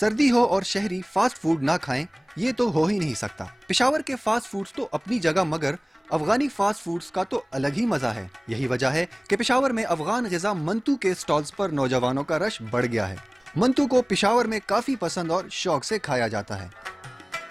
सर्दी हो और शहरी फास्ट फ़ूड ना खाएँ, ये तो हो ही नहीं सकता। पिशावर के फास्ट फूड्स तो अपनी जगह मगर अफगानी फास्ट फूड्स का तो अलग ही मज़ा है। यही वजह है कि पिशावर में अफगान गजा मंतू के स्टॉल्स पर नौजवानों का रश बढ़ गया है। मंतू को पिशावर में काफ़ी पसंद और शौक से खाया जाता है।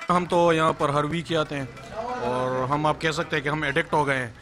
हम तो यहाँ पर हर वीक आते हैं और हम आप कह सकते हैं कि हम एडिक्ट हो गए हैं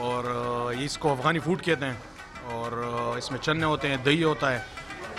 और इसको अफ़गानी फ़ूड कहते हैं और इसमें चने होते हैं, दही होता है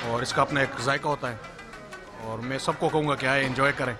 और इसका अपना एक जायका होता है। और मैं सबको कहूँगा कि आए एंजॉय करें।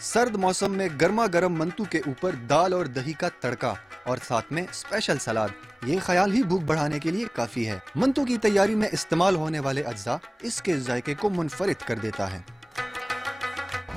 सर्द मौसम में गर्मा गर्म मंतू के ऊपर दाल और दही का तड़का और साथ में स्पेशल सलाद ये ख्याल ही भूख बढ़ाने के लिए काफ़ी है। मंतू की तैयारी में इस्तेमाल होने वाले अज्जा इसके जायके को मुनफरिद कर देता है।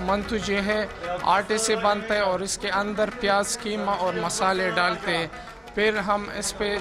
मंतु जो है आटे से बनता है और इसके अंदर प्याज कीमा और मसाले डालते हैं। फिर हम इस पे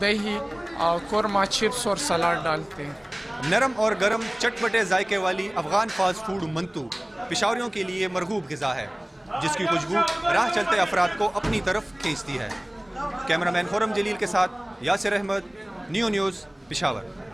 दही अ, कुरमा चिप्स और सलाद डालते हैं। नरम और गरम चटपटे जायके वाली अफगान फास्ट फ़ूड मंतू पिशावरियों के लिए मरगूब गजा है, जिसकी खुशबू राह चलते अफराद को अपनी तरफ़ खींचती है। कैमरामैन खुरम जलील के साथ यासिर अहमद, न्यू न्यूज़, पिशावर।